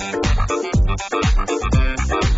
Thank you.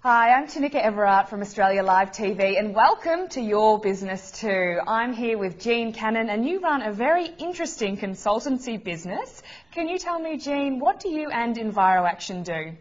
Hi, I'm Tanika Everard from Australia Live TV and welcome to Your Business Too. I'm here with Jean Cannon and you run a very interesting consultancy business. Can you tell me, Jean, what do you and EnviroAction do?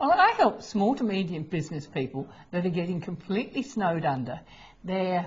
Well, I help small to medium business people that are getting completely snowed under. They're,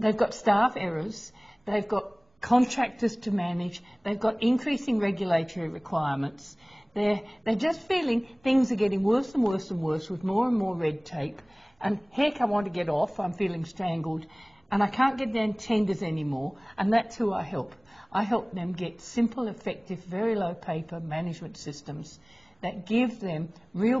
they've got staff errors, they've got contractors to manage, they've got increasing regulatory requirements, they're, they're just feeling things are getting worse and worse and worse with more and more red tape. And heck, I want to get off. I'm feeling strangled. And I can't get down tenders anymore. And that's who I help. I help them get simple, effective, very low paper management systems that give them real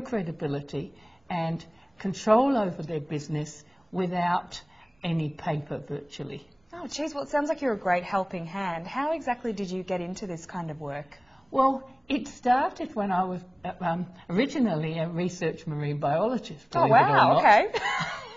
credibility and control over their business without any paper virtually. Oh, geez, well, it sounds like you're a great helping hand. How exactly did you get into this kind of work? Well, it started when I was um, originally a research marine biologist. Oh, wow, okay.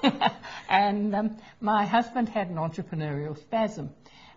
and um, my husband had an entrepreneurial spasm,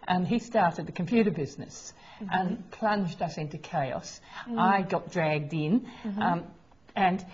and he started a computer business mm -hmm. and plunged us into chaos. Mm. I got dragged in, mm -hmm. um, and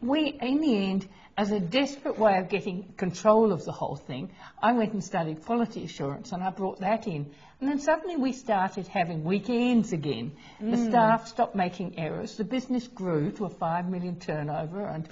we, in the end, as a desperate way of getting control of the whole thing, I went and studied quality assurance and I brought that in. And then suddenly we started having weekends again. Mm. The staff stopped making errors. The business grew to a 5 million turnover and,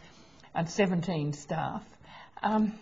and 17 staff. Um,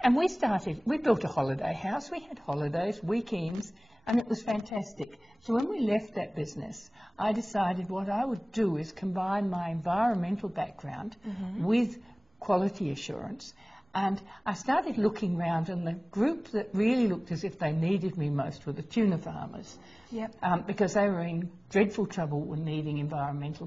and we started, we built a holiday house. We had holidays, weekends, and it was fantastic. So when we left that business, I decided what I would do is combine my environmental background mm -hmm. with quality assurance. And I started looking around, and the group that really looked as if they needed me most were the tuna farmers. Yep. Um, because they were in dreadful trouble with needing environmental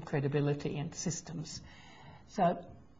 credibility and systems. So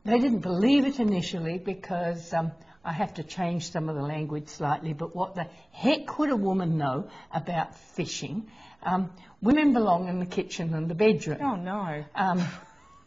they didn't believe it initially because um, I have to change some of the language slightly, but what the heck could a woman know about fishing? Um, women belong in the kitchen and the bedroom. Oh, no. Um,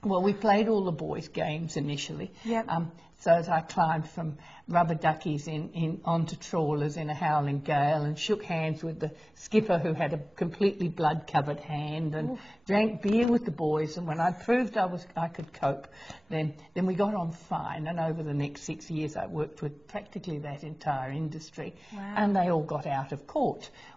well, we played all the boys' games initially. Yep. Um, so as I climbed from rubber duckies in, in, onto trawlers in a howling gale and shook hands with the skipper who had a completely blood-covered hand and Ooh. drank beer with the boys. And when I proved I was I could cope, then then we got on fine. And over the next six years, I worked with practically that entire industry, wow. and they all got out of court,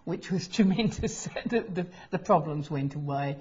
which was tremendous. the, the, the problems went away.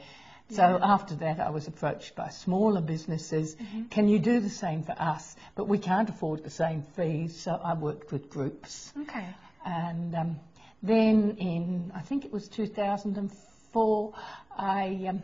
So yeah. after that, I was approached by smaller businesses. Mm-hmm. Can you do the same for us? But we can't afford the same fees, so I worked with groups. Okay. And um, then in, I think it was 2004, I um,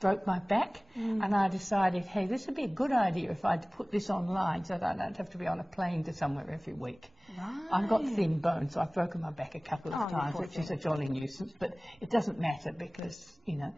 broke my back mm. and I decided, hey, this would be a good idea if I'd put this online so that I don't have to be on a plane to somewhere every week. Right. I've got thin bones, so I've broken my back a couple of oh, times, which thing. is a jolly nuisance, but it doesn't matter because, you know.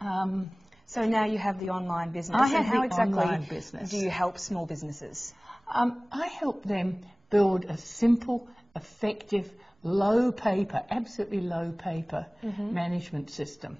Um, so now you have the online business. I have how the exactly online business. do you help small businesses? Um, I help them build a simple, effective, low paper, absolutely low paper mm -hmm. management system.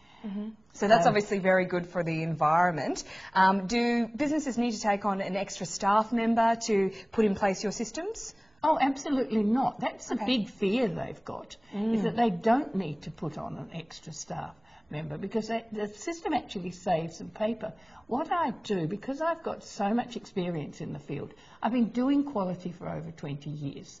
Mm -hmm. So that's um, obviously very good for the environment. Um, do businesses need to take on an extra staff member to put in place your systems? Oh, absolutely not. That's okay. a big fear they've got, mm. is that they don't need to put on an extra staff member because the system actually saves some paper. What I do, because I've got so much experience in the field, I've been doing quality for over 20 years.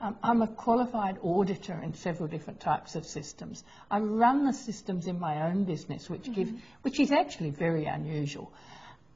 Um, I'm a qualified auditor in several different types of systems. I run the systems in my own business, which, mm -hmm. give, which is actually very unusual.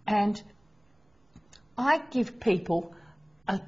And I give people a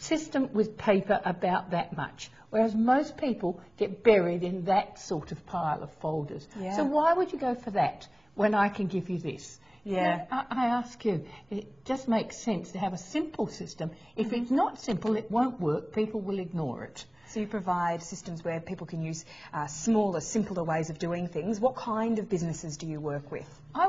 system with paper about that much, whereas most people get buried in that sort of pile of folders. Yeah. So why would you go for that when I can give you this? Yeah. I, I, ask you, it just makes sense to have a simple system. If mm -hmm. it's not simple, it won't work. People will ignore it. So you provide systems where people can use uh, smaller, simpler ways of doing things. What kind of businesses do you work with? I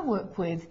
work with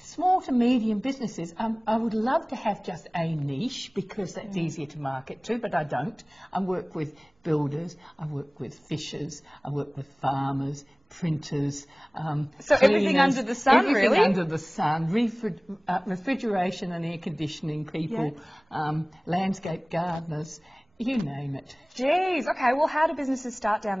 small to medium businesses, um, I would love to have just a niche because that's easier to market to, but I don't. I work with builders, I work with fishers, I work with farmers, printers. Um, So everything under the sun, really? everything under the sun, refri- uh, refrigeration and air conditioning people, um, landscape gardeners, you name it. Geez, okay, well, how do businesses start down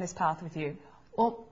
this path with you? Well,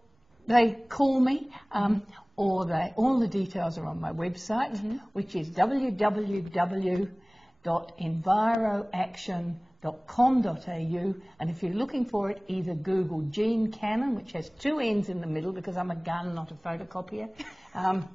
they call me, um, or they all the details are on my website, which is www.enviroaction.com.au. And if you're looking for it, either Google Jean Cannon, which has two N's in the middle because I'm a gun, not a photocopier, um,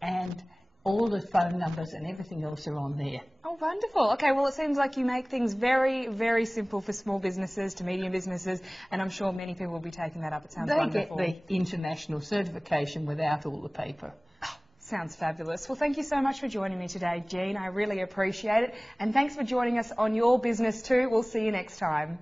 and all the phone numbers and everything else are on there. Oh, wonderful. Okay, well, it seems like you make things very, very simple for small businesses to medium businesses, and I'm sure many people will be taking that up. It sounds They wonderful. get the international certification without all the paper. Oh, sounds fabulous. Well, thank you so much for joining me today, Jean. I really appreciate it. And thanks for joining us on Your Business Too. We'll see you next time.